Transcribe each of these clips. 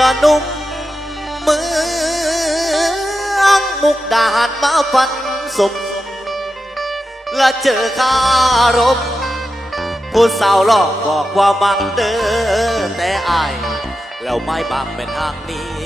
ละนุ่มเมืองมุกดาหารมาฟันสม และเจอคารม ผู้สาวหลอกบอกว่ามังเด้อแต่อาย แล้วไม่บางเป็นทางนี้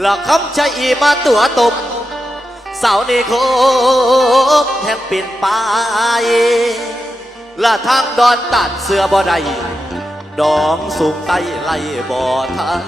หลักคำใช้อีมาตัวตมสาวนี่คบแทงปิ่นปลายและทางดอนตัดเสื้อบ่ได้ ดองสูงไตไล่บ่อทัน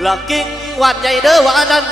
หลักกิ่งวันใหญ่เด้อว่านั้น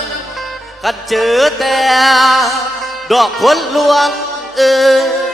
กันเจอแต่ ดอกคนลวงเออ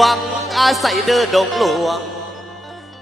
วังอาศัยเด้อดงหลวง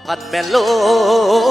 พันแม่นหล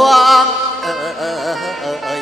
วงเออเออเออเออ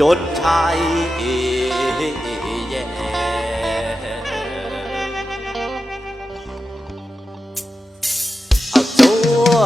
จนชายแย่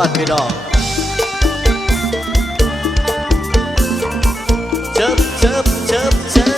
ดพี่น้องเชิบเชิบเชิบเชิบ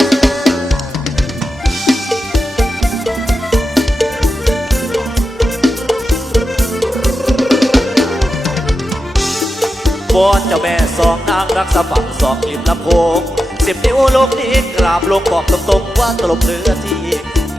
บอนเจ้าแม่สองนางรักษาฝั่งสองริมลำโพงสิบนิ้วโลกนี้กราบลงบอกตรงๆว่าตลบเนื้อที่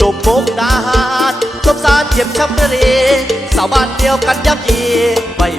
ตุ่มมุกดาหารสมสารเจ็บช้ำเรีสาวบ้านเดียวกันยับยีไม่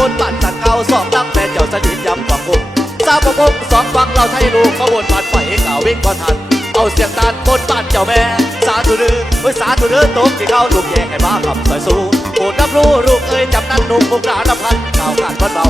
จะตั้นบ้านสันเก่าสองดังแม่เจ้าสนิทยำกว่างงสาวประพงสองฟังเราไทยลูกขบวนบานไฟเก่าวิ่งก่อนทัน เอาเสียงตานบนบ้านเจ้าแม่ สาธุเดือเฮ้ยสาธุเดือตกที่เขาลูกแย่ให้มากับสอยสู้โปรดรับรู้ลูกเอ้ยจำนั้นหนุ่มมุกดาลพันข่าการบ้านเบา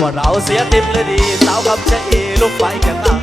ว่าเราเสียติมเลยดีสาวคำชะอีลูกไปแก่งนาง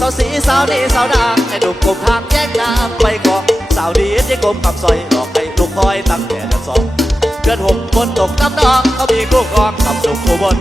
สาวสีสาวนี่สาวนางไอ้หนุ่มกลมทางแยกน้ำไปกองสาวดีที่กลมคำซอยหลอกให้ลูกคอยตั้งแต่เดือนสอง เดือนหกฝนตกน้ำนองเขามีคู่ครองกับสุขคู่บน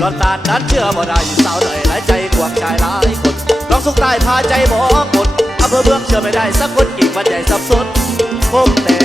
รอนตานนั้นเชื่อบ่ได้สาวหน่อยหลายใจกวางชายหลายคนน้องสุขใต้พาใจมอกคนอำเภอเมืองเชื่อไม่ได้สักคนกิ่งวันใหญ่สับสนพบแต่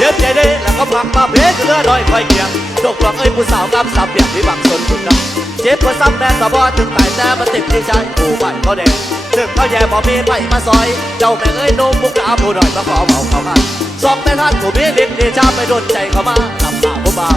เจ็บใจเด้แล้วก็พักมาเพชรเรือน้อยคอยเกียงดกหลอกเอ้ยผู้สาวงามสามเปียกวิบังสนคุณน้ำเจ็บกว่าซ้ำแม่ตาบอถึงตายแต่มันติดที่ใจผู้ใหม่เขาแดงถึงเขาแย่พอมีไปมาซอย เจ้าแม่เอ้ยนมมุกดาผู้หน่อยมาขอเบาเขามาสองแต่ท่านผู้มีฤทธิ์เดชาไปโดนใจเขามาลำตาผู้บ่าว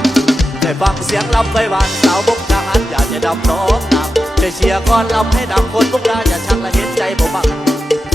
ได้ฟังเสียงลำไปหวานสาวมุกดาหันอยากจะดำน้องนำจะเชียร์ก่อนลำให้ดำคนมุกดาอย่าชักละเห็นใจผมบ้าง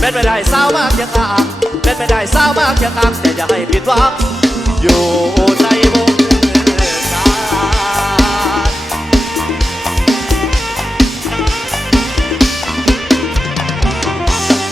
เป็นไม่ได้สาวมากยังอ่างเป็นไม่ได้สาวมากยังอ่างแต่อย่าให้ผิดหวังอยู่ในวงการ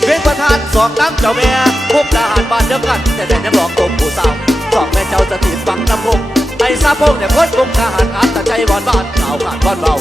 เป็นประธานสองน้ำเจ้าแม่พวกทหารบ้านเดียวกัน แต่แต่จะบอกตมผู้สาวสองแม่เจ้าสถิตฟังน้ำพงไอ้ซาพงเนี่ยพ้นพงทหารอาตใจบอนบ้านข่าวขาดบอนเบา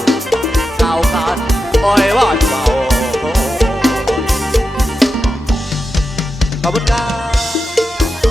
ข่าวขาดปล่อยว่า